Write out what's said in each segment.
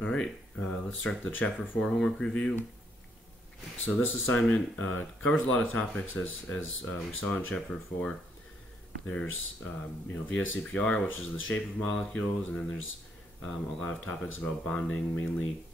All right, uh, let's start the chapter four homework review. So this assignment uh, covers a lot of topics as as uh, we saw in chapter four. There's um, you know VSEPR, which is the shape of molecules, and then there's um, a lot of topics about bonding, mainly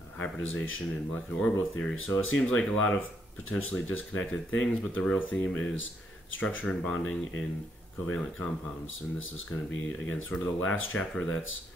uh, hybridization and molecular orbital theory. So it seems like a lot of potentially disconnected things, but the real theme is structure and bonding in covalent compounds. And this is going to be again sort of the last chapter that's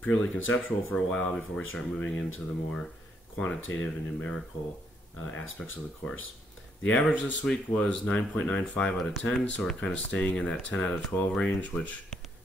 purely conceptual for a while before we start moving into the more quantitative and numerical uh, aspects of the course. The average this week was 9.95 out of 10, so we're kind of staying in that 10 out of 12 range, which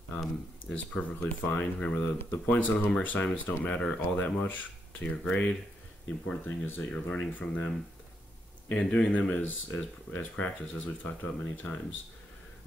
um, is perfectly fine. Remember, the, the points on homework assignments don't matter all that much to your grade. The important thing is that you're learning from them and doing them as, as, as practice, as we've talked about many times.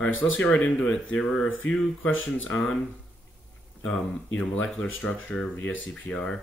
All right, so let's get right into it. There were a few questions on um, you know, molecular structure VSEPR.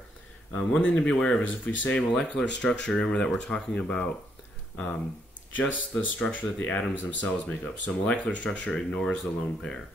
Um, one thing to be aware of is if we say molecular structure, remember that we're talking about um, just the structure that the atoms themselves make up. So molecular structure ignores the lone pair.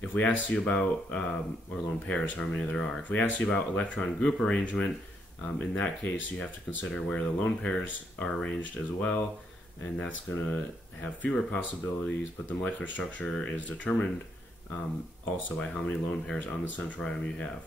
If we ask you about, um, or lone pairs, how many there are, if we ask you about electron group arrangement, um, in that case you have to consider where the lone pairs are arranged as well, and that's going to have fewer possibilities, but the molecular structure is determined um, also by how many lone pairs on the central atom you have.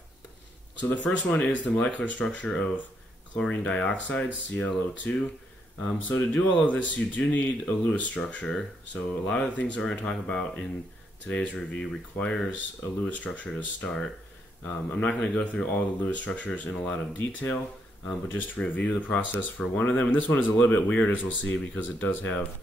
So the first one is the molecular structure of chlorine dioxide, ClO2. Um, so to do all of this, you do need a Lewis structure. So a lot of the things that we're going to talk about in today's review requires a Lewis structure to start. Um, I'm not going to go through all the Lewis structures in a lot of detail, um, but just to review the process for one of them. And this one is a little bit weird, as we'll see, because it does have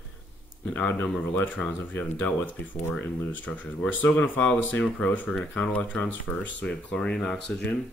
an odd number of electrons, if you haven't dealt with before in Lewis structures. But we're still going to follow the same approach. We're going to count electrons first. So we have chlorine and oxygen.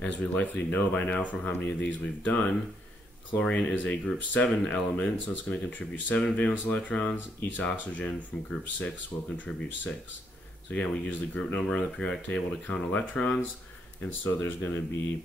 As we likely know by now from how many of these we've done, chlorine is a group 7 element, so it's going to contribute 7 valence electrons. Each oxygen from group 6 will contribute 6. So again, we use the group number on the periodic table to count electrons, and so there's going to be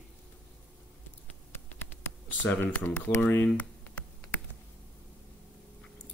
7 from chlorine,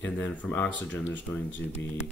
and then from oxygen there's going to be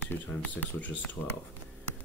2 times 6, which is 12.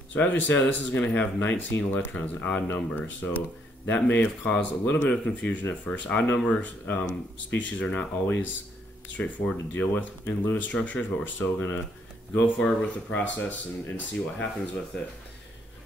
So as we said, this is going to have 19 electrons, an odd number. So that may have caused a little bit of confusion at first. Odd number um, species are not always straightforward to deal with in Lewis structures, but we're still going to go forward with the process and, and, see what happens with it.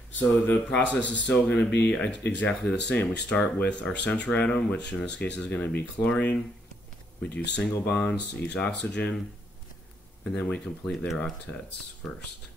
So the process is still going to be exactly the same. We start with our center atom, which in this case is going to be chlorine. We do single bonds to each oxygen, and then we complete their octets first.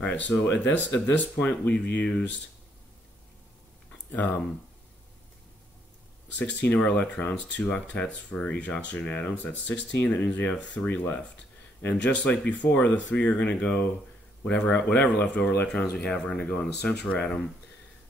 All right, so at this at this point we've used um, 16 of our electrons, two octets for each oxygen atom. So that's 16. That means we have three left. And just like before, the three are going to go whatever whatever leftover electrons we have are going to go on the central atom.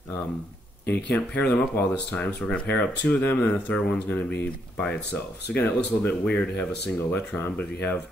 Um, and you can't pair them up all this time, so we're going to pair up two of them, and then the third one's going to be by itself. So again, it looks a little bit weird to have a single electron, but if you have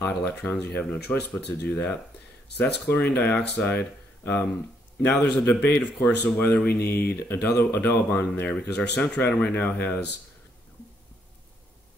odd electrons, you have no choice but to do that. So that's chlorine dioxide. Um, now there's a debate, of course, of whether we need a double, a double bond in there, because our central atom right now has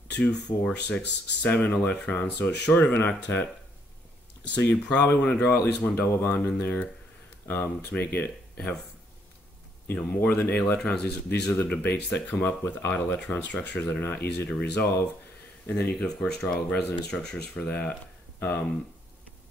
two, four, six, seven electrons, so it's short of an octet. So you'd probably want to draw at least one double bond in there um, to make it have you know more than eight electrons. These these are the debates that come up with odd electron structures that are not easy to resolve. And then you could of course draw resonance structures for that, um,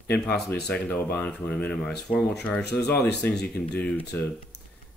and possibly a second double bond if you want to minimize formal charge. So there's all these things you can do to,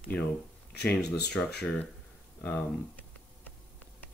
you know, change the structure. Um,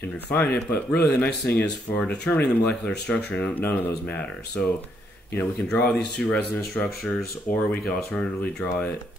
and refine it, but really the nice thing is for determining the molecular structure, none of those matter. So, you know, we can draw these two resonance structures, or we could alternatively draw it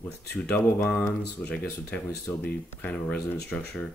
with two double bonds, which I guess would technically still be kind of a resonance structure.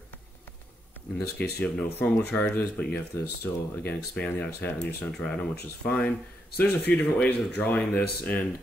In this case, you have no formal charges, but you have to still, again, expand the octet on your central atom, which is fine. So there's a few different ways of drawing this, and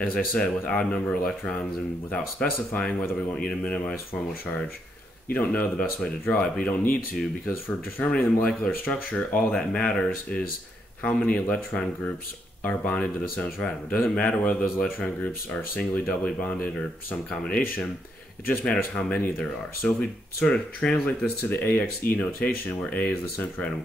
as I said, with odd number of electrons and without specifying whether we want you to minimize formal charge, you don't know the best way to draw it, but you don't need to, because for determining the molecular structure, all that matters is how many electron groups are bonded to the central atom. It doesn't matter whether those electron groups are singly, doubly bonded, or some combination. It just matters how many there are. So if we sort of translate this to the AXE notation, where A is the central atom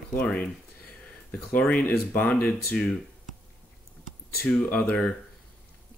chlorine, the chlorine is bonded to two other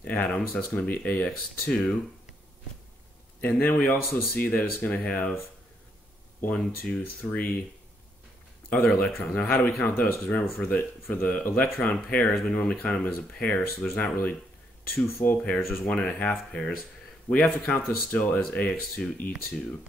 atoms. That's going to be AX2. And then we also see that it's going to have one, two, three other electrons. Now, how do we count those? Because remember, for the for the electron pairs, we normally count them as a pair, so there's not really two full pairs. There's one and a half pairs. We have to count this still as AX2E2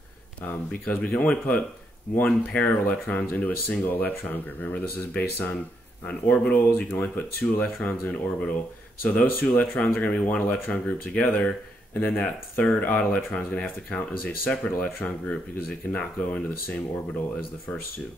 um, because we can only put one pair of electrons into a single electron group. Remember, this is based on on orbitals. You can only put two electrons in an orbital. So those two electrons are going to be one electron group together, and then that third odd electron is going to have to count as a separate electron group because it cannot go into the same orbital as the first two.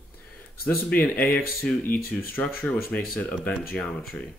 So this would be an AX2E2 structure, which makes it a bent geometry.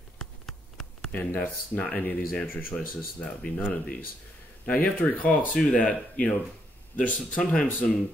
And that's not any of these answer choices, so that would be none of these. Now you have to recall too that, you know, there's sometimes some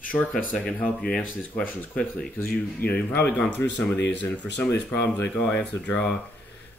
shortcuts that can help you answer these questions quickly because you you know you've probably gone through some of these and for some of these problems like oh I have to draw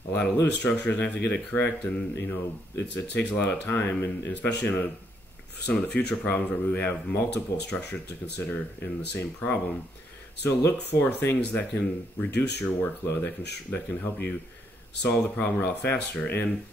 a lot of Lewis structures and I have to get it correct and you know it takes a lot of time and, and especially in a, some of the future problems where we have multiple structures to consider in the same problem so look for things that can reduce your workload, that can that can help you solve the problem a lot faster. And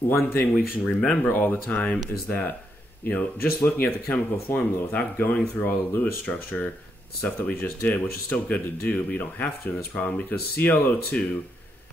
one thing we should remember all the time is that you know just looking at the chemical formula without going through all the Lewis structure stuff that we just did, which is still good to do, but you don't have to in this problem because ClO2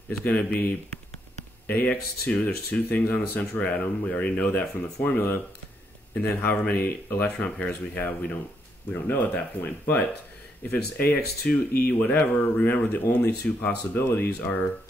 is going to be AX2. There's two things on the central atom. We already know that from the formula. And then however many electron pairs we have, we don't we don't know at that point. But if it's AX2E whatever, remember the only two possibilities are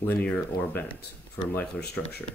linear or bent for molecular structure.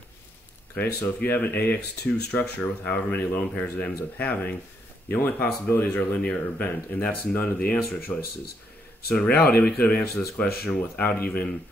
Okay, so if you have an AX2 structure with however many lone pairs it ends up having, the only possibilities are linear or bent, and that's none of the answer choices. So in reality, we could have answered this question without even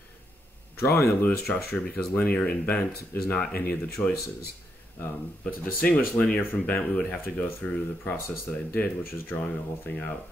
drawing the Lewis structure because linear and bent is not any of the choices. Um, but to distinguish linear from bent, we would have to go through the process that I did, which is drawing the whole thing out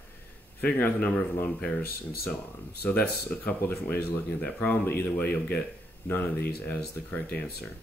figuring out the number of lone pairs, and so on. So that's a couple different ways of looking at that problem, but either way, you'll get none of these as the correct answer.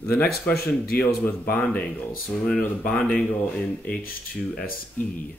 The next question deals with bond angles. So we want to know the bond angle in H2SE.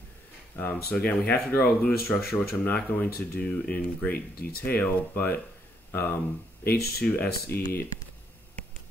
Um, so again, we have to draw a Lewis structure, which I'm not going to do in great detail, but um, H2SE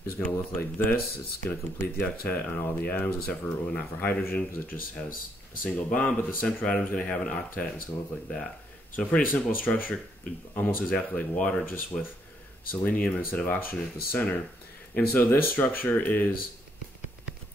is going to look like this. It's going to complete the octet on all the atoms, except for, well, not for hydrogen, because it just has a single bond, but the central atom is going to have an octet and it's going to look like that. So a pretty simple structure, almost exactly like water, just with selenium instead of oxygen at the center. And so this structure is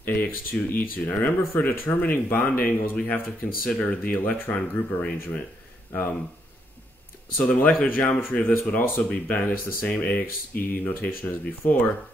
AX2E2. Now remember, for determining bond angles, we have to consider the electron group arrangement. Um, so the molecular geometry of this would also be bent. It's the same AXE notation as before.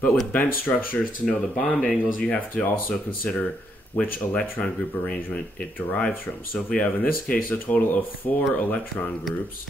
But with bent structures, to know the bond angles, you have to also consider which electron group arrangement it derives from. So if we have, in this case, a total of four electron groups,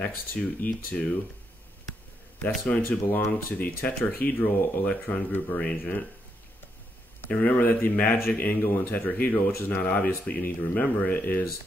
X2E2, that's going to belong to the tetrahedral electron group arrangement. And remember that the magic angle in tetrahedral, which is not obvious, but you need to remember it, is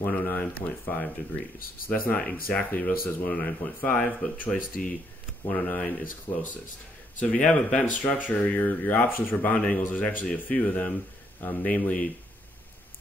109.5 degrees. So that's not exactly what it says 109.5, but choice D, 109 is closest. So if you have a bent structure, your, your options for bond angles, there's actually a few of them um, namely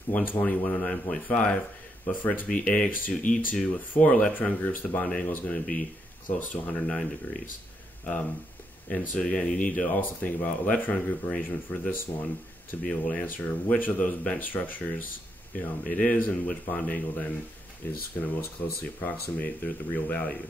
120, 109.5. But for it to be AX2E2 with four electron groups, the bond angle is going to be close to 109 degrees. Um, and so again, you need to also think about electron group arrangement for this one to be able to answer which of those bent structures it is and which bond angle then is going to most closely approximate the, the real value.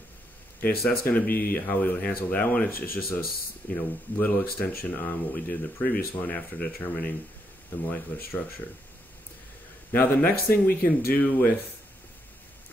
Okay, so that's going to be how we would handle that one. It's, it's just a you know little extension on what we did in the previous one after determining the molecular structure. Now, the next thing we can do with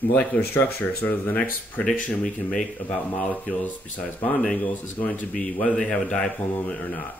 molecular structure, sort of the next prediction we can make about molecules besides bond angles, is going to be whether they have a dipole moment or not.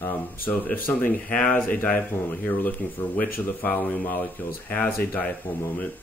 Um, so, if, if, something has a dipole moment, here we're looking for which of the following molecules has a dipole moment.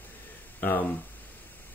Um,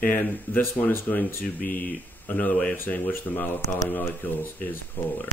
and this one is going to be another way of saying which of the following molecules is polar.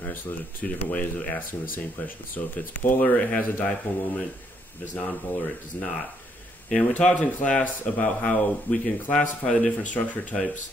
All right, so those are two different ways of asking the same question. So if it's polar, it has a dipole moment. If it's nonpolar, it does not. And we talked in class about how we can classify the different structure types,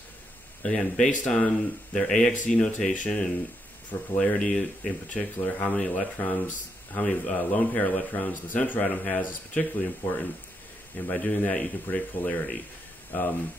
again, based on their AXE notation, and for polarity in particular, how many electrons, how many uh, lone pair electrons the central atom has is particularly important. And by doing that, you can predict polarity. Um,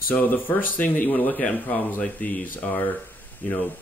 So the first thing that you want to look at in problems like these are, you know,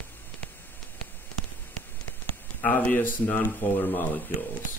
obvious nonpolar molecules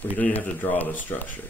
where you don't even have to draw the structure.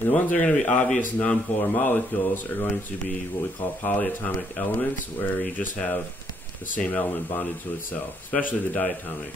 And the ones that are going to be obvious nonpolar molecules are going to be what we call polyatomic elements, where you just have the same element bonded to itself, especially the diatomic,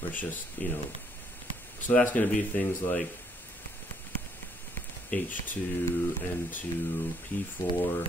where it's just, you know, so that's going to be things like H2, N2, P4,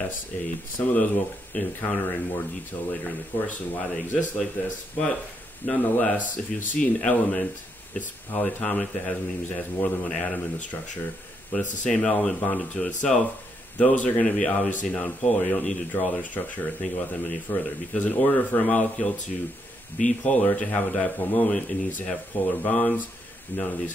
S8. Some of those we'll encounter in more detail later in the course and why they exist like this, but nonetheless, if you see an element, it's polyatomic, that has means it has more than one atom in the structure, but it's the same element bonded to itself. Those are going to be obviously nonpolar. You don't need to draw their structure or think about them any further, because in order for a molecule to be polar, to have a dipole moment, it needs to have polar bonds, and none of these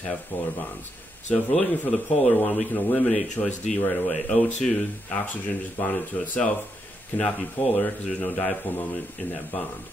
have polar bonds. So if we're looking for the polar one, we can eliminate choice D right away. O2, oxygen just bonded to itself, cannot be polar because there's no dipole moment in that bond.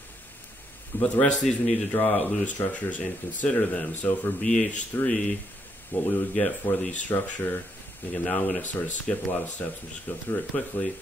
But the rest of these we need to draw out Lewis structures and consider them. So for BH3, what we would get for the structure, again now I'm going to sort of skip a lot of steps and just go through it quickly.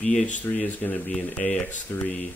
BH3 is going to be an AX3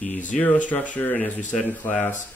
E0 structure, and as we said in class,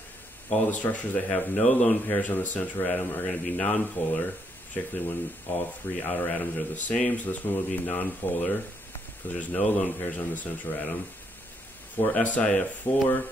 all the structures that have no lone pairs on the central atom are going to be nonpolar, particularly when all three outer atoms are the same. So this one would be nonpolar because there's no lone pairs on the central atom. For SiF4,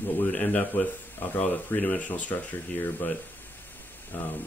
what we would end up with, I'll draw the three-dimensional structure here, but um,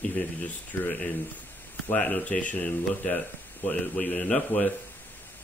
even if you just drew it in flat notation and looked at what, what you end up with,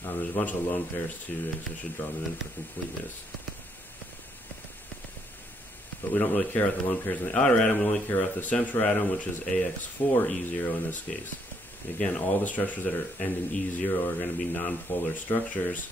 um, there's a bunch of lone pairs too, so I should draw them in for completeness. But we don't really care about the lone pairs in the outer atom, we only care about the central atom, which is AX4E0 in this case. Again, all the structures that are end in E0 are going to be nonpolar structures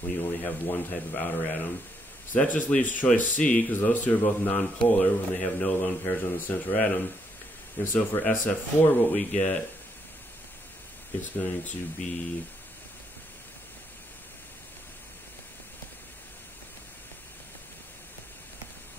when you only have one type of outer atom. So that just leaves choice C, because those two are both nonpolar when they have no lone pairs on the central atom. And so for SF4, what we get is going to be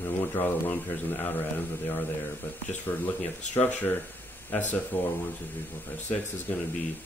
I won't draw the lone pairs on the outer atoms, but they are there. But just for looking at the structure, SF4, 1, 2, 3, 4, 5, 6 is going to be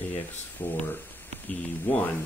AX4E1.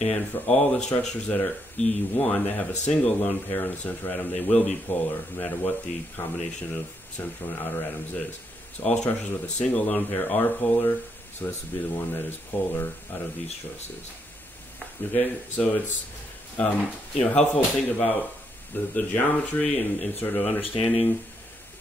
And for all the structures that are E1 that have a single lone pair on the central atom, they will be polar, no matter what the combination of central and outer atoms is. So all structures with a single lone pair are polar, so this would be the one that is polar out of these choices. Okay, so it's um, you know, helpful to think about the, the geometry and, and, sort of understanding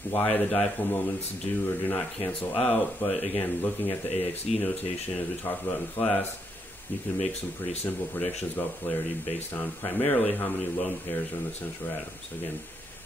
why the dipole moments do or do not cancel out. But again, looking at the AXE notation, as we talked about in class, you can make some pretty simple predictions about polarity based on primarily how many lone pairs are in the central atom. So again,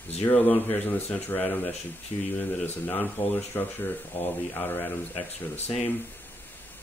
zero lone pairs in the central atom, that should cue you in that it's a nonpolar structure if all the outer atoms X are the same.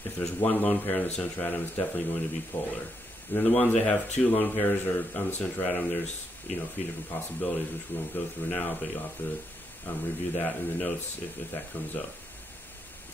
If there's one lone pair in the central atom, it's definitely going to be polar. And then the ones that have two lone pairs or on the central atom, there's you know a few different possibilities, which we won't go through now, but you'll have to um, review that in the notes if, if that comes up.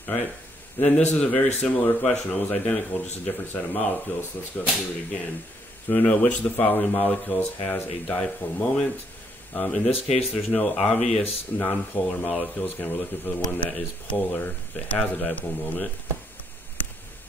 All right. And then this is a very similar question, almost identical, just a different set of molecules. So let's go through it again. So we know which of the following molecules has a dipole moment. Um, in this case, there's no obvious nonpolar molecules. Again, we're looking for the one that is polar if it has a dipole moment.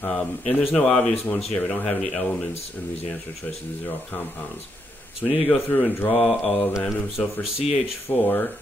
Um, and there's no obvious ones here. We don't have any elements in these answer choices. These are all compounds. So we need to go through and draw all of them. And so for CH4,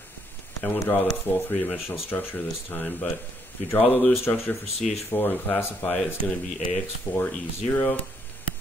I won't draw the full three-dimensional structure this time, but if you draw the Lewis structure for CH4 and classify it, it's going to be AX4E0.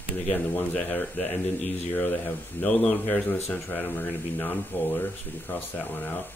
And again, the ones that, have, that end in E0 that have no lone pairs in the central atom are going to be nonpolar, so we can cross that one out.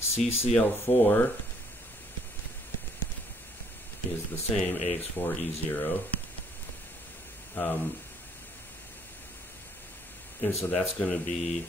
CCl4 is the same, AX4E0. Um, and so that's going to be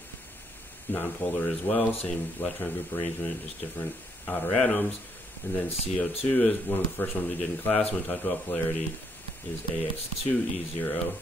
nonpolar as well, same electron group arrangement, just different outer atoms. And then CO2 is one of the first ones we did in class when we talked about polarity, is AX2E0.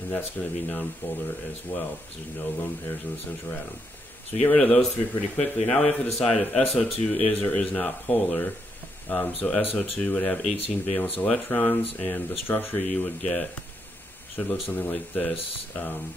And that's going to be nonpolar as well, because there's no lone pairs in the central atom. So we get rid of those three pretty quickly. Now we have to decide if SO2 is or is not polar. Um, so SO2 would have 18 valence electrons, and the structure you would get should look something like this. Um,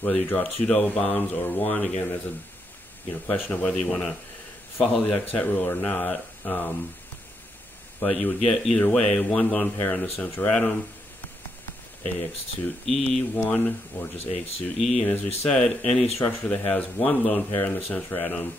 whether you draw two double bonds or one. Again, that's a you know question of whether you want to follow the octet rule or not. Um, but you would get either way one lone pair in the central atom, AX2E1 or just AX2E. And as we said, any structure that has one lone pair in the central atom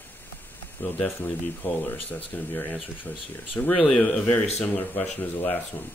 will definitely be polar. So that's going to be our answer choice here. So really a, a very similar question as the last one.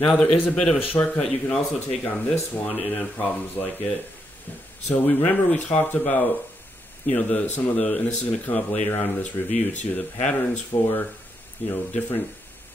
Now there is a bit of a shortcut you can also take on this one and on problems like it. So we remember we talked about you know the some of the and this is going to come up later on in this review too the patterns for you know different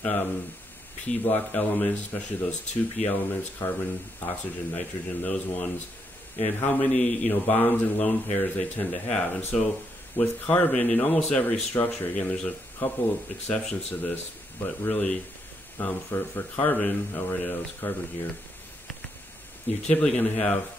um, p block elements especially those 2p elements carbon oxygen nitrogen those ones and how many you know bonds and lone pairs they tend to have and so with carbon in almost every structure again there's a couple of exceptions to this but really um, for, for carbon I'll write it out as carbon here you're typically going to have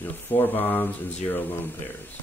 you know, four bonds and zero lone pairs.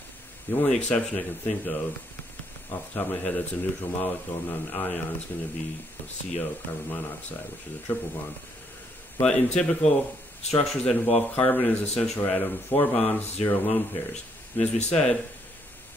The only exception I can think of, off the top of my head, that's a neutral molecule, and not an ion, is going to be CO, carbon monoxide, which is a triple bond. But in typical structures that involve carbon as a central atom, four bonds, zero lone pairs. And as we said,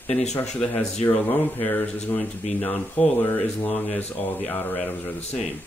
any structure that has zero lone pairs is going to be nonpolar as long as all the outer atoms are the same.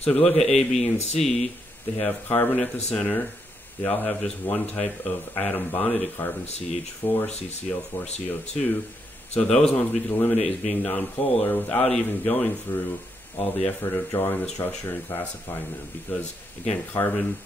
So if you look at A, B, and C, they have carbon at the center, they all have just one type of atom bonded to carbon, CH4, CCl4, CO2. So those ones we could eliminate as being nonpolar without even going through all the effort of drawing the structure and classifying them. Because again, carbon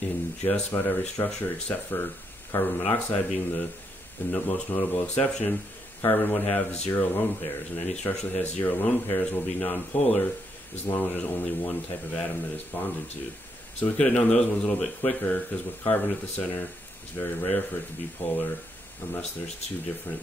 in just about every structure except for carbon monoxide being the, the no, most notable exception, carbon would have zero lone pairs. And any structure that has zero lone pairs will be nonpolar as long as there's only one type of atom that is bonded to. So we could have known those ones a little bit quicker because with carbon at the center, it's very rare for it to be polar unless there's two different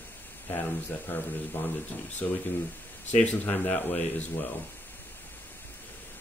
atoms that carbon is bonded to. So we can save some time that way as well.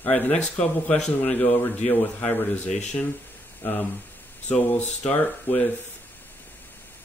All right, the next couple questions I'm going to go over deal with hybridization. Um, so we'll start with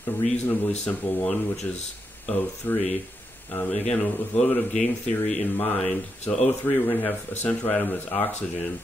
a reasonably simple one, which is O3. Um, and again, with a little bit of game theory in mind. So O3, we're going to have a central atom that's oxygen.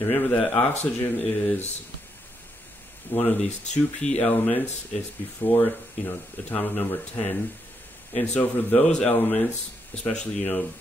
And remember that oxygen is one of these 2p elements. It's before, you know, atomic number 10. And so for those elements, especially, you know,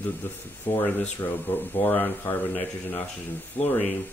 the, the four in this row, boron, carbon, nitrogen, oxygen, fluorine,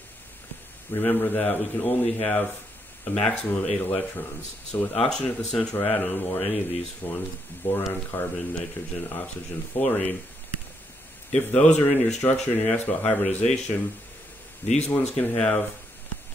remember that we can only have a maximum of eight electrons. So with oxygen at the central atom, or any of these ones, boron, carbon, nitrogen, oxygen, fluorine, if those are in your structure and you're asked about hybridization, these ones can have,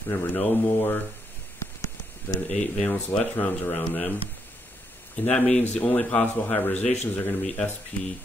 remember, no more than eight valence electrons around them. And that means the only possible hybridizations are going to be sp,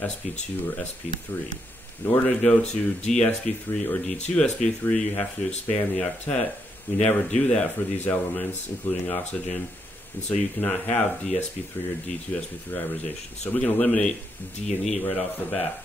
sp2, or sp3. In order to go to dsp3 or d2sp3, you have to expand the octet. We never do that for these elements, including oxygen, and so you cannot have dsp3 or d2sp3 hybridization. So we can eliminate D and E right off the bat.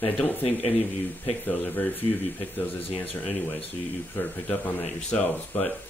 And I don't think any of you picked those, or very few of you picked those as the answer anyway, so you, you sort of picked up on that yourselves. But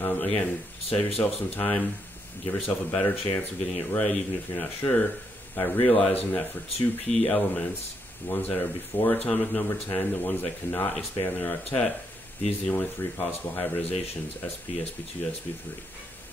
um, again, save yourself some time, give yourself a better chance of getting it right, even if you're not sure, by realizing that for 2p elements, ones that are before atomic number 10, the ones that cannot expand their octet, these are the only three possible hybridizations sp, sp2, sp3.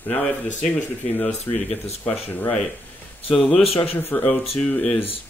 But now we have to distinguish between those three to get this question right. So the Lewis structure for O2 is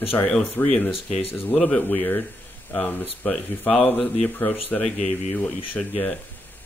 or sorry, O3 in this case, is a little bit weird. Um, but if you follow the, the approach that I gave you, what you should get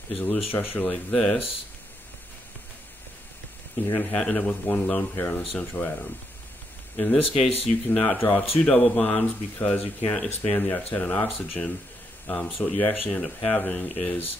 is a Lewis structure like this. And you're going to end up with one lone pair on the central atom. In this case, you cannot draw two double bonds because you can't expand the octet on oxygen. Um, so what you actually end up having is,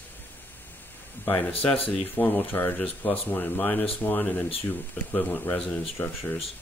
by necessity, formal charges, plus one and minus one, and then two equivalent resonance structures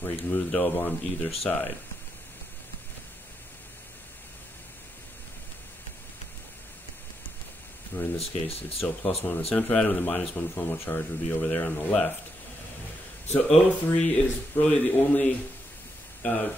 where you can move the double bond either side. Or in this case, it's still plus one on the central atom, and the minus one formal charge would be over there on the left. So O3 is really the only uh,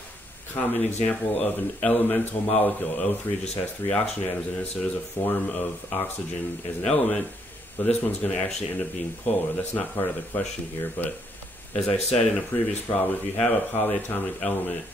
common example of an elemental molecule. O3 just has three oxygen atoms in it, so it is a form of oxygen as an element, but this one's going to actually end up being polar. That's not part of the question here, but as I said in a previous problem, if you have a polyatomic element,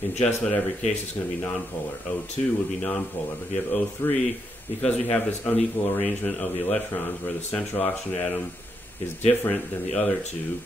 in just about every case it's going to be nonpolar. O2 would be nonpolar, but if you have O3, because we have this unequal arrangement of the electrons where the central oxygen atom is different than the other two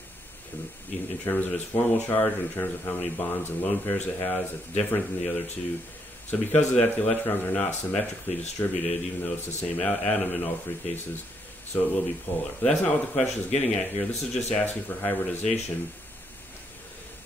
in, in terms of its formal charge, in terms of how many bonds and lone pairs it has, it's different than the other two. So because of that, the electrons are not symmetrically distributed, even though it's the same atom in all three cases, so it will be polar. But that's not what the question is getting at here. This is just asking for hybridization.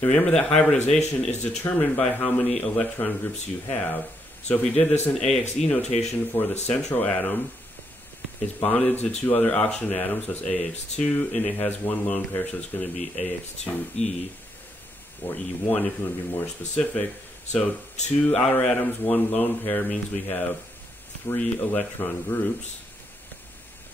And remember that hybridization is determined by how many electron groups you have. So if we did this in AXE notation for the central atom, it's bonded to two other oxygen atoms, so it's AX2, and it has one lone pair, so it's going to be AX2E, or E1 if you want to be more specific. So two outer atoms, one lone pair means we have three electron groups.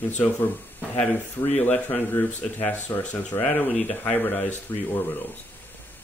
And so we're having three electron groups attached to our central atom, we need to hybridize three orbitals.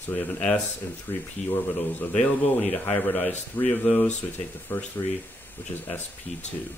So we have an s and three p orbitals available. We need to hybridize three of those. So we take the first three, which is sp2.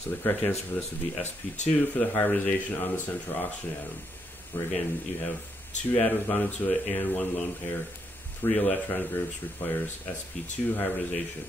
So the correct answer for this would be sp2 for the hybridization on the central oxygen atom, where again you have two atoms bonded to it and one lone pair. Three electron groups requires sp2 hybridization.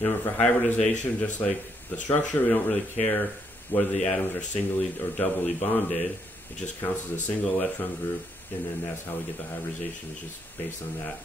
Remember, for hybridization, just like the structure, we don't really care whether the atoms are singly or doubly bonded. It just counts as a single electron group and then that's how we get the hybridization, is just based on that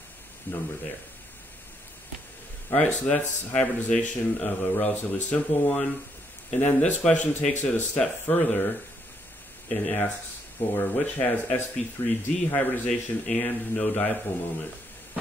number there. All right, so that's hybridization of a relatively simple one. And then this question takes it a step further and asks for which has sp3d hybridization and no dipole moment.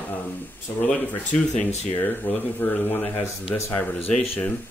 Um, so we're looking for two things here. We're looking for the one that has this hybridization.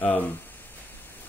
Um,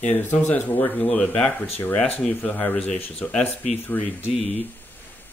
and in some sense, we're working a little bit backwards here. We're asking you for the hybridization. So sp3d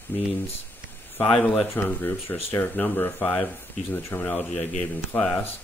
means five electron groups, or a steric number of five, using the terminology I gave in class.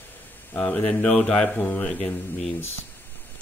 Um, and then no dipole moment, again, means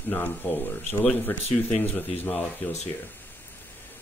nonpolar. So we're looking for two things with these molecules here.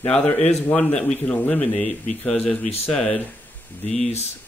Now there is one that we can eliminate because, as we said, these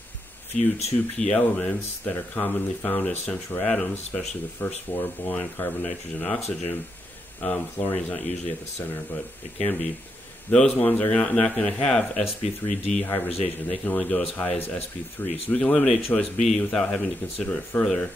few 2p elements that are commonly found as central atoms, especially the first four, boron, carbon, nitrogen, oxygen, um, fluorine is not usually at the center, but it can be those ones are not, not going to have sp3d hybridization. They can only go as high as sp3. So we can eliminate choice B without having to consider it further.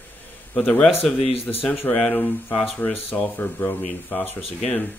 But the rest of these, the central atom, phosphorus, sulfur, bromine, phosphorus again,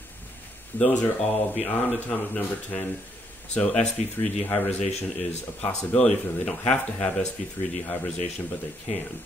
those are all beyond atomic number 10. So sp3d hybridization is a possibility for them. They don't have to have sp3d hybridization, but they can.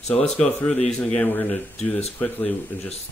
So let's go through these, and again, we're going to do this quickly and just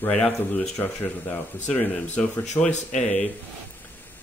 write out the Lewis structures without considering them. So for choice A,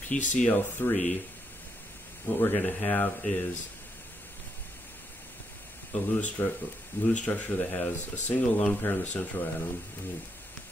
PCl3, what we're going to have is a Lewis, stru Lewis structure that has a single lone pair in the central atom. I mean,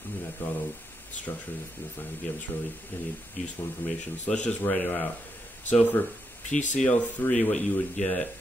I'm going to draw the structure that's not going to give us really any useful information. So let's just write it out. So for PCl3, what you would get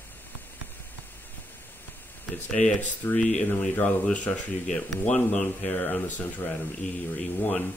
it's AX3, and then when you draw the Lewis structure, you get one lone pair on the central atom, E or E1.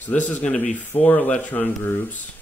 So this is going to be four electron groups.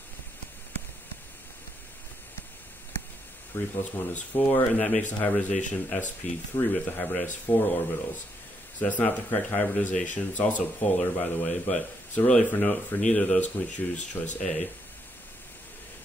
3 plus 1 is 4, and that makes the hybridization sp3. We have to hybridize four orbitals. So that's not the correct hybridization. It's also polar, by the way, but so really for no, for neither of those can we choose choice A.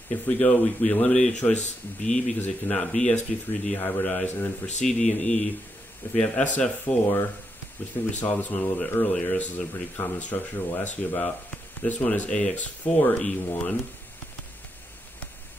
If we go, we, we eliminated choice B because it cannot be sp3d hybridized. And then for C, D, and E, if we have SF4, we think we saw this one a little bit earlier. This is a pretty common structure we'll ask you about. This one is AX4E1,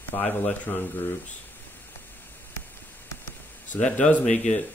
five electron groups. So that does make it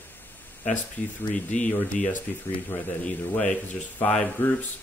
sp3d or dsp3. You can write that in either way because there's five groups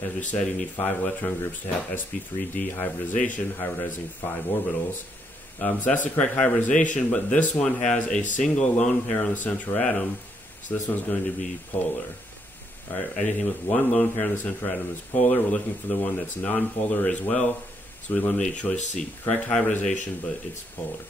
as we said, you need five electron groups to have sp3d hybridization, hybridizing five orbitals. Um, so that's the correct hybridization, but this one has a single lone pair on the central atom, so this one's going to be polar. All right, anything with one lone pair on the central atom is polar. We're looking for the one that's nonpolar as well, so we eliminate choice C. Correct hybridization, but it's polar.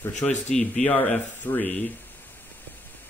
For choice D, BRF3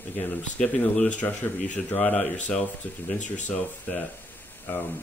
again, I'm skipping the Lewis structure, but you should draw it out yourself to convince yourself that um,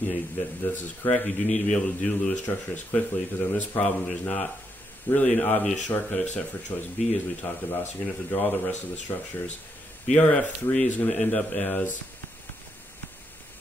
you know that this is correct. You do need to be able to do Lewis structures quickly because on this problem, there's not really an obvious shortcut except for choice B, as we talked about. So you're going to have to draw the rest of the structures. BRF3 is going to end up as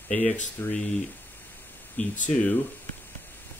AX3E2.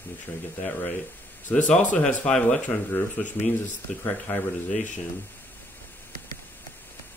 Make sure I get that right. So this also has five electron groups, which means it's the correct hybridization.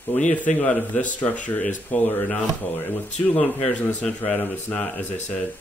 But we need to think about if this structure is polar or nonpolar. And with two lone pairs in the central atom, it's not, as I said,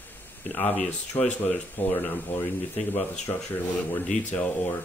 an obvious choice whether it's polar or nonpolar. You need to think about the structure in a little bit more detail or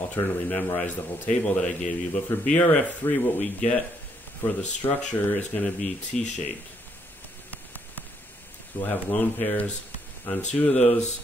alternatively memorize the whole table that I gave you. But for BRF3, what we get for the structure is going to be T-shaped. So we'll have lone pairs on two of those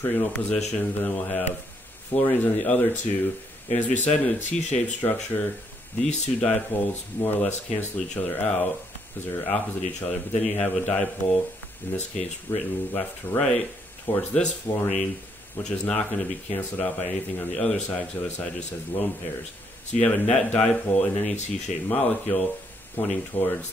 trigonal positions, and then we'll have fluorines on the other two. And as we said in a T-shaped structure, these two dipoles more or less cancel each other out because they're opposite each other. But then you have a dipole, in this case written left to right, towards this fluorine, which is not going to be canceled out by anything on the other side because the other side just has lone pairs. So you have a net dipole in any T-shaped molecule pointing towards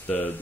the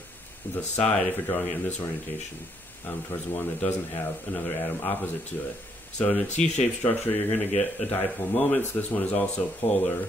the side if you're drawing it in this orientation, um, towards the one that doesn't have another atom opposite to it. So in a T-shaped structure, you're going to get a dipole moment. So this one is also polar.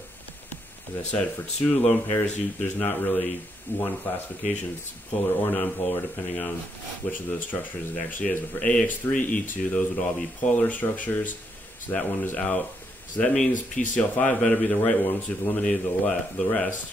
As I said, for two lone pairs, you, there's not really one classification. It's polar or nonpolar, depending on which of those structures it actually is. But for AX3, E2, those would all be polar structures. So that one is out. So that means PCl5 better be the right one, so you've eliminated the, left, the rest.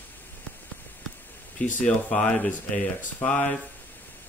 PCl5 is AX5,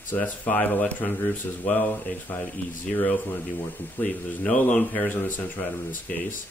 so that's five electron groups as well. AX5E0 if you want to be more complete. But there's no lone pairs on the central atom in this case.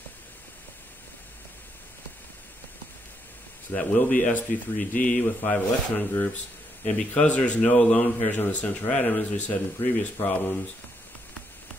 So that will be sp3d with five electron groups. And because there's no lone pairs on the central atom, as we said in previous problems,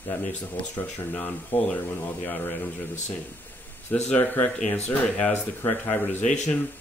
that makes the whole structure nonpolar when all the outer atoms are the same. So this is our correct answer. It has the correct hybridization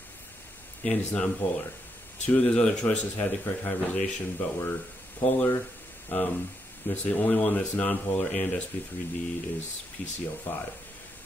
and is nonpolar. Two of those other choices had the correct hybridization but were polar. Um, and it's the only one that's nonpolar and sp3d is PCl5.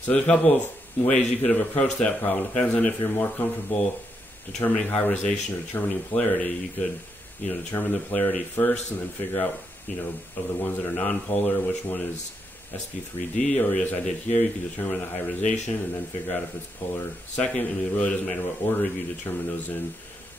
So there's a couple of ways you could have approached that problem. It depends on if you're more comfortable determining hybridization or determining polarity. You could, you know, determine the polarity first and then figure out, you know, of the ones that are nonpolar, which one is sp3d, or as I did here, you could determine the hybridization and then figure out if it's polar second. I mean, it really doesn't matter what order you determine those in,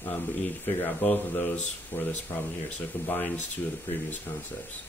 um, but you need to figure out both of those for this problem here. So it combines two of the previous concepts.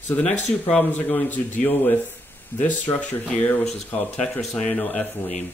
So the next two problems are going to deal with this structure here, which is called tetracyanoethylene,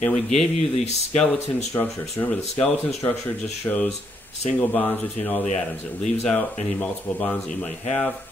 and we gave you the skeleton structure. So remember, the skeleton structure just shows single bonds between all the atoms. It leaves out any multiple bonds that you might have,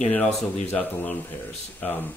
and it also leaves out the lone pairs. Um,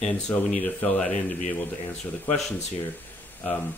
and so we need to fill that in to be able to answer the questions here. Um,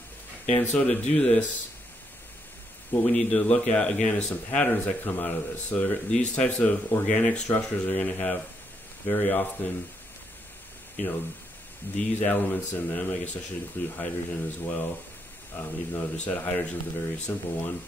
and so to do this, what we need to look at again is some patterns that come out of this. So these types of organic structures are going to have very often you know, these elements in them. I guess I should include hydrogen as well, um, even though I said, hydrogen is a very simple one.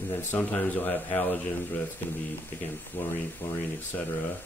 And then sometimes you'll have halogens, where that's going to be, again, fluorine, fluorine, etc.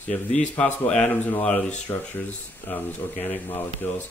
So you have these possible atoms in a lot of these structures, um, these organic molecules.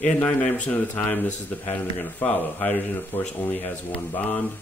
And 99% of the time, this is the pattern they're going to follow. Hydrogen, of course, only has one bond,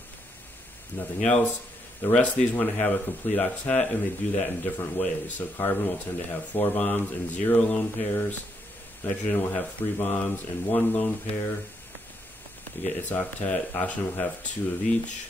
nothing else. The rest of these want to have a complete octet, and they do that in different ways. So carbon will tend to have four bonds and zero lone pairs. Nitrogen will have three bonds and one lone pair to get its octet. Oxygen will have two of each.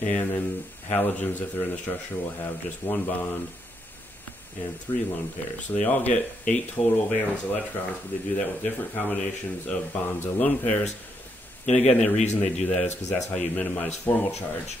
And then halogens, if they're in the structure, will have just one bond and three lone pairs. So they all get eight total valence electrons, but they do that with different combinations of bonds and lone pairs and again, the reason they do that is because that's how you minimize formal charge.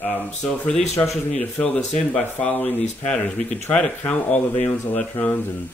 Um, so for these structures, we need to fill this in by following these patterns. We could try to count all the valence electrons and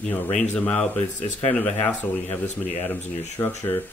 you know arrange them out, but it's, it's kind of a hassle when you have this many atoms in your structure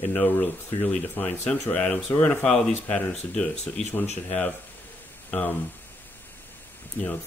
and no real clearly defined central atom. So we're going to follow these patterns to do it. So each one should have, um, you know,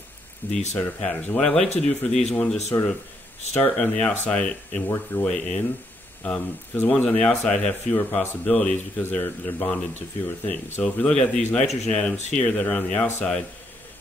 these sort of patterns. And what I like to do for these ones is sort of start on the outside and work your way in because um, the ones on the outside have fewer possibilities because they're they're bonded to fewer things. So if we look at these nitrogen atoms here that are on the outside,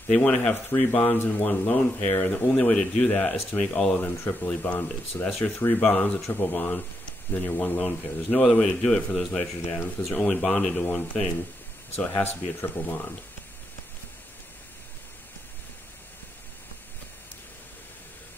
they want to have three bonds in one lone pair, and the only way to do that is to make all of them triply bonded. So that's your three bonds, a triple bond, and then your one lone pair. There's no other way to do it for those nitrogen atoms because they're only bonded to one thing, so it has to be a triple bond.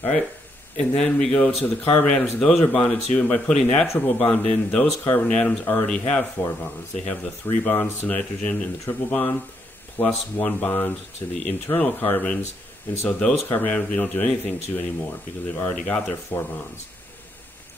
All right, and then we go to the carbon atoms that those are bonded to, and by putting that triple bond in, those carbon atoms already have four bonds. They have the three bonds to nitrogen in the triple bond, plus one bond to the internal carbons, And so those carbon atoms we don't do anything to anymore because they've already got their four bonds.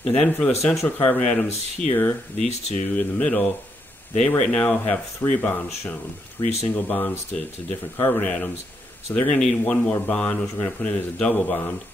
And then for the central carbon atoms here, these two in the middle, they right now have three bonds shown, three single bonds to, to different carbon atoms. So they're going to need one more bond, which we're going to put in as a double bond.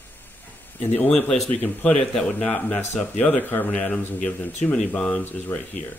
And the only place we can put it that would not mess up the other carbon atoms and give them too many bonds is right here.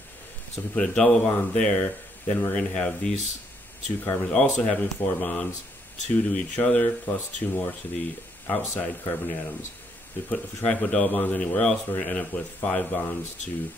So if we put a double bond there, then we're going to have these two carbons also having four bonds, two to each other, plus two more to the outside carbon atoms. If we, put, if we try to put double bonds anywhere else, we're going to end up with five bonds to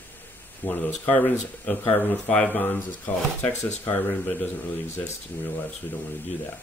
one of those carbons. A carbon with five bonds is called a Texas carbon, but it doesn't really exist in real life, so we don't want to do that.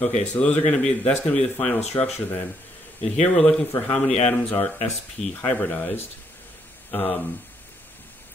Okay, so those are going to be that's going to be the final structure then. And here we're looking for how many atoms are sp hybridized. Um,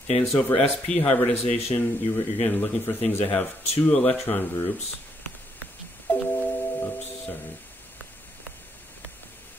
and so for sp hybridization, you're, you're again looking for things that have two electron groups. Oops, sorry.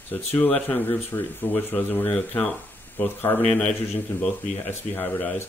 So two electron groups for, for which was, and we're going to count both carbon and nitrogen can both be sp hybridized.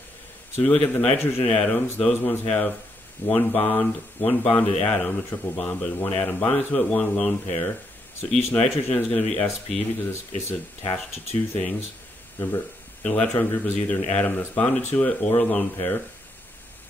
So we look at the nitrogen atoms; those ones have one bond, one bonded atom, a triple bond, but one atom bonded to it, one lone pair. So each nitrogen is going to be sp because it's, it's attached to two things. Remember, an electron group is either an atom that's bonded to it or a lone pair.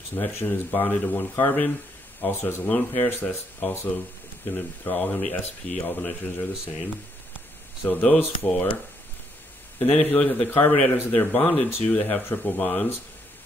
So nitrogen is bonded to one carbon, also has a lone pair, so that's also going to, they're all going to be sp, all the nitrogens are the same. So those four. And then if you look at the carbon atoms that they're bonded to that have triple bonds,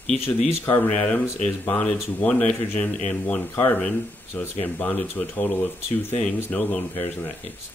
each of these carbon atoms is bonded to one nitrogen and one carbon, so it's again bonded to a total of two things, no lone pairs in that case.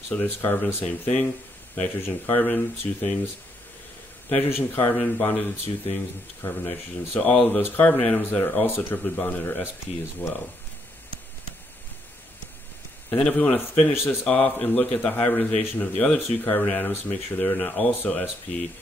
So this carbon, same thing, nitrogen, carbon, two things, nitrogen, carbon, bonded to two things, carbon, nitrogen. So all of those carbon atoms that are also triply bonded are sp as well. And then if we want to finish this off and look at the hybridization of the other two carbon atoms to make sure they're not also sp,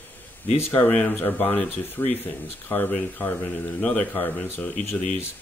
these carbon atoms are bonded to three things carbon, carbon, and then another carbon. So each of these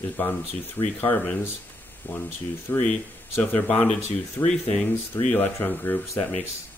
is bonded to three carbons one, two, three. So if they're bonded to three things, three electron groups, that makes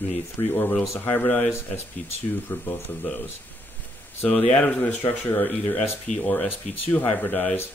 we need three orbitals to hybridize, sp2 for both of those. So the atoms in this structure are either sp or sp2 hybridized,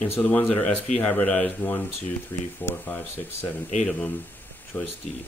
and so the ones that are sp hybridized, 1, 2, 3, 4, 5, 6, 7, 8 of them, choice D.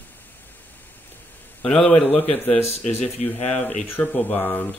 Another way to look at this is if you have a triple bond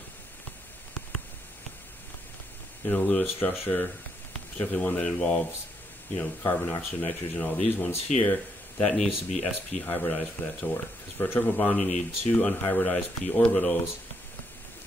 in a Lewis structure, particularly one that involves, you know, carbon, oxygen, nitrogen, all these ones here, that needs to be sp hybridized for that to work. Because for a triple bond, you need two unhybridized p orbitals,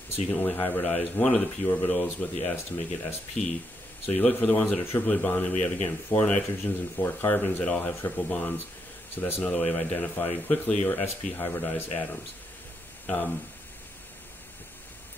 so you can only hybridize one of the p orbitals with the s to make it sp. So you look for the ones that are triply bonded. We have again four nitrogens and four carbons that all have triple bonds. So that's another way of identifying quickly or sp hybridized atoms. Um,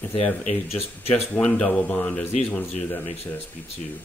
if they have a just just one double bond, as these ones do, that makes it sp2.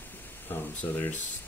Um, so there's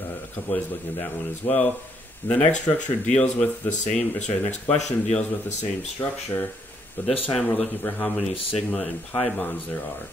uh, a couple ways looking at that one as well. The next structure deals with the same. Sorry, the next question deals with the same structure, but this time we're looking for how many sigma and pi bonds there are.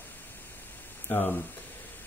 Um,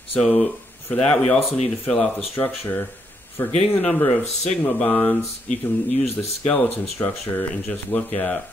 so for that, we also need to fill out the structure. For getting the number of sigma bonds, you can use the skeleton structure and just look at,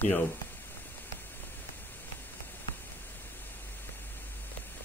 you know,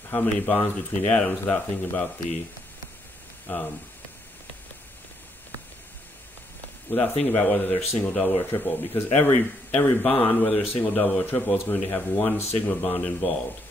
how many bonds between atoms without thinking about the um, without thinking about whether they're single, double, or triple, because every every bond, whether it's single, double, or triple, is going to have one sigma bond involved.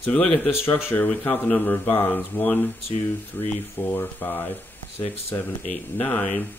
So if we look at this structure, we count the number of bonds: one, two, three, four, five, six, seven, eight, nine.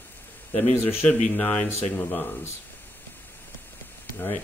That means there should be nine sigma bonds. All right,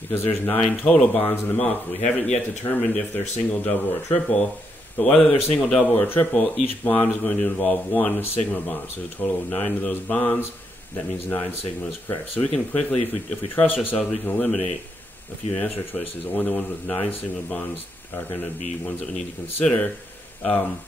because there's nine total bonds in the molecule. We haven't yet determined if they're single, double, or triple. But whether they're single, double, or triple, each bond is going to involve one sigma bond. So a total of nine of those bonds that means 9 sigma is correct. So we can quickly, if we, if we trust ourselves, we can eliminate a few answer choices. Only the ones with 9 sigma bonds are going to be ones that we need to consider. Um,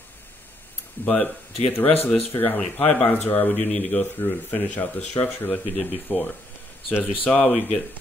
but to get the rest of this, figure out how many pi bonds there are, we do need to go through and finish out the structure like we did before. So as we saw, we get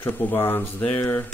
triple bonds there.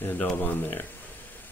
And double bond there.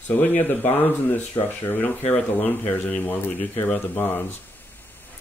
So looking at the bonds in this structure, we don't care about the lone pairs anymore, but we do care about the bonds.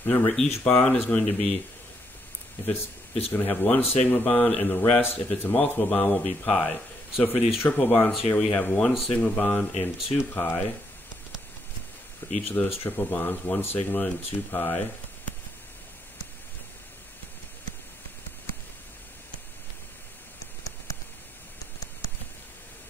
Remember, each bond is going to be, if it's it's going to have one sigma bond, and the rest, if it's a multiple bond, will be pi. So for these triple bonds here, we have one sigma bond and two pi for each of those triple bonds, 1 sigma and 2 pi.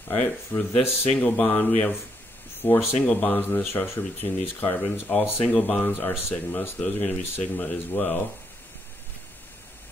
Alright, for this single bond, we have four single bonds in the structure between these carbons. All single bonds are sigma, so those are going to be sigma as well.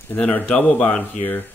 And then our double bond here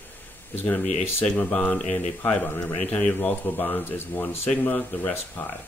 is going to be a sigma bond and a pi bond. Remember, anytime you have multiple bonds, it's one sigma, the rest pi.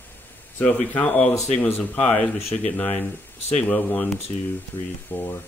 So if we count all the sigmas and pi's, we should get 9 sigma, 1, 2, 3, 4,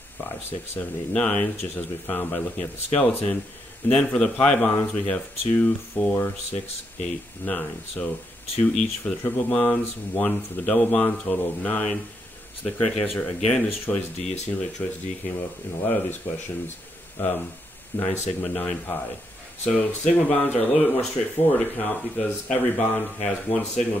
5, 6, 7, 8, 9, just as we found by looking at the skeleton. And then for the pi bonds, we have 2, 4, 6, 8, 9. So 2 each for the triple bonds, 1 for the double bond, total of 9. So the correct answer, again, is choice D. It seems like choice D came up in a lot of these questions. Um, 9 sigma, 9 pi. So sigma bonds are a little bit more straightforward to count because every bond has one sigma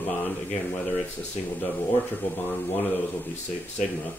bond. Again, whether it's a single, double, or triple bond, one of those will be sigma.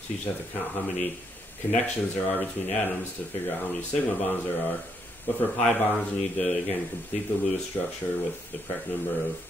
So you just have to count how many connections there are between atoms to figure out how many sigma bonds there are. But for pi bonds, you need to again complete the Lewis structure with the correct number of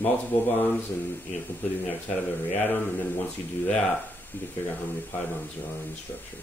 multiple bonds and you know completing the octet of every atom. And then once you do that, you can figure out how many pi bonds there are in the structure.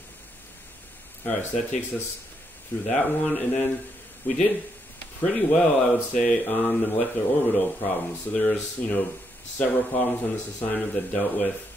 All right, so that takes us through that one, and then we did pretty well, I would say, on the molecular orbital problems. So there's you know several problems on this assignment that dealt with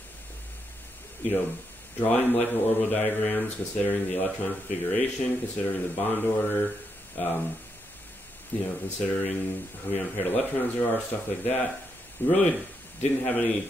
you know drawing molecular orbital diagrams, considering the electron configuration, considering the bond order, um, you know, considering how many unpaired electrons there are, stuff like that. We really didn't have any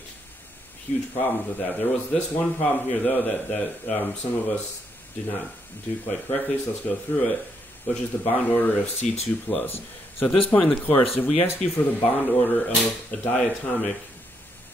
huge problems with that. There was this one problem here, though, that that um, some of us did not do quite correctly. So let's go through it, which is the bond order of C2 plus. So at this point in the course, if we ask you for the bond order of a diatomic,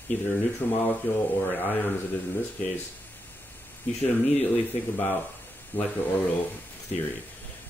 either a neutral molecule or an ion, as it is in this case, you should immediately think about molecular orbital theory.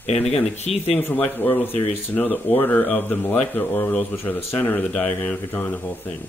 And again, the key thing for molecular orbital theory is to know the order of the molecular orbitals, which are the center of the diagram if you're drawing the whole thing.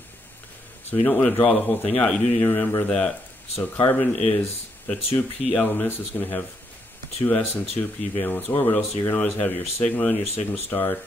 So you don't want to draw the whole thing out. You do need to remember that. So carbon is a 2p element, so it's going to have 2s and 2p valence orbitals. So you're going to always have your sigma and your sigma star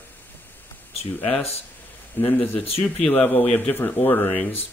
2s. And then there's the 2p level, we have different orderings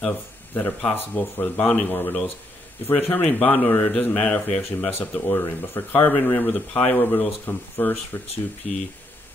of that are possible for the bonding orbitals. If we're determining bond order, it doesn't matter if we actually mess up the ordering. But for carbon, remember the pi orbitals come first for 2p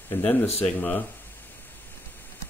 and then the sigma.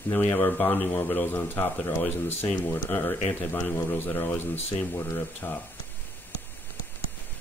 And then we have our bonding orbitals on top that are always in the same order, or anti-bonding orbitals that are always in the same order up top.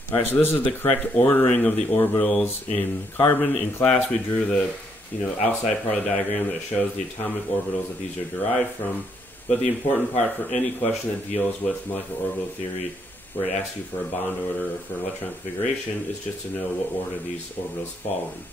Alright, so this is the correct ordering of the orbitals in carbon. In class, we drew the you know outside part of the diagram that shows the atomic orbitals that these are derived from. But the important part for any question that deals with molecular orbital theory where it asks you for a bond order or for an electron configuration is just to know what order these orbitals fall in.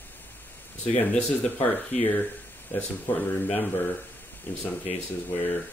So again, this is the part here that's important to remember in some cases where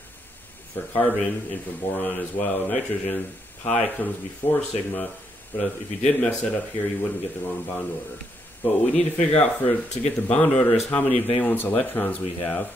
for carbon and for boron as well, nitrogen, pi comes before sigma, but if you did mess that up here, you wouldn't get the wrong bond order. But what we need to figure out for to get the bond order is how many valence electrons we have.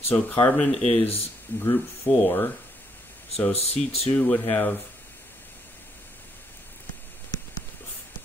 So carbon is group 4, so C2 would have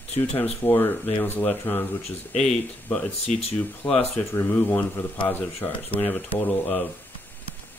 2 times 4 valence electrons, which is 8, but it's C2 plus, we have to remove one for the positive charge. So we're going to have a total of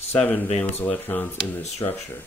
7 valence electrons in this structure.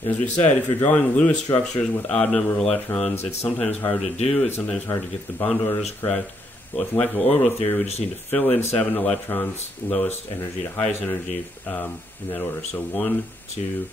And as we said, if you're drawing Lewis structures with odd number of electrons, it's sometimes hard to do, it's sometimes hard to get the bond orders correct. But with molecular orbital theory, we just need to fill in 7 electrons, lowest energy to highest energy, um, in that order. So 1, 2,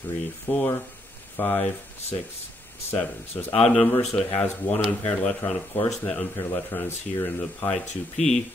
3, 4, 5, 6, 7. So it's odd number, so it has one unpaired electron, of course, and that unpaired electron is here in the pi 2p.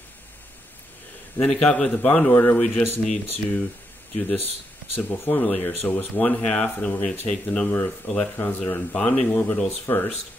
And then to calculate the bond order, we just need to do this simple formula here. So it's 1 half, and then we're going to take the number of electrons that are in bonding orbitals first.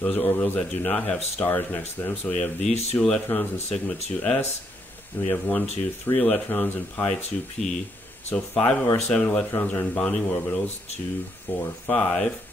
Those are orbitals that do not have stars next to them. So we have these two electrons in sigma 2s, and we have 1, 2, 3 electrons in pi 2p. So 5 of our 7 electrons are in bonding orbitals, 2, 4, 5.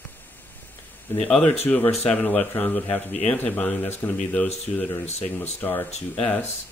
And the other two of our seven electrons would have to be antibonding. That's going to be those two that are in sigma star 2s.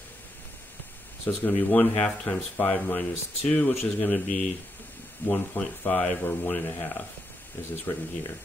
So it's going to be 1 half times 5 minus 2, which is going to be 1.5 or 1.5, as it's written here.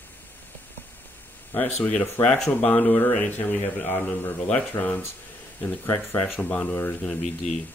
Alright, so we get a fractional bond order anytime we have an odd number of electrons, and the correct fractional bond order is going to be D.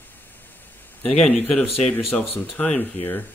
And again, you could have saved yourself some time here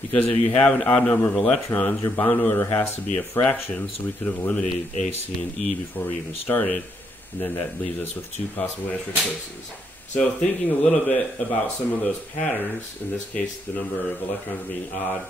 because if you have an odd number of electrons, your bond order has to be a fraction, so we could have eliminated A, C, and E before we even started, and then that leaves us with two possible answer choices. So thinking a little bit about some of those patterns, in this case the number of electrons being odd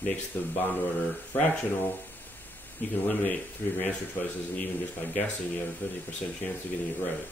makes the bond order fractional, you can eliminate three answer choices, and even just by guessing, you have a 50% chance of getting it right.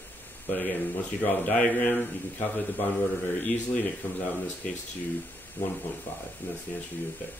But again, once you draw the diagram, you can calculate the bond order very easily, and it comes out in this case to 1.5, and that's the answer you would pick.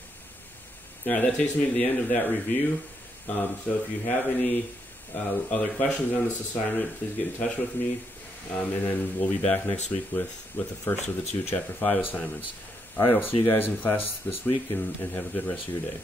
All right, that takes me to the end of that review. Um, so if you have any uh, other questions on this assignment, please get in touch with me, um, and then we'll be back next week with, with the first of the two Chapter 5 assignments. All right, I'll see you guys in class this week, and, and have a good rest of your day.